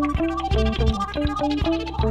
Thank you.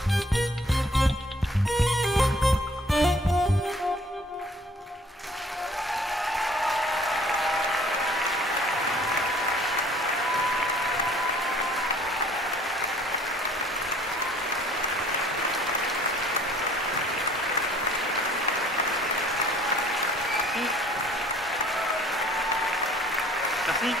Merci.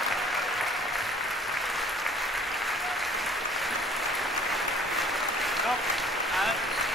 Non. Un.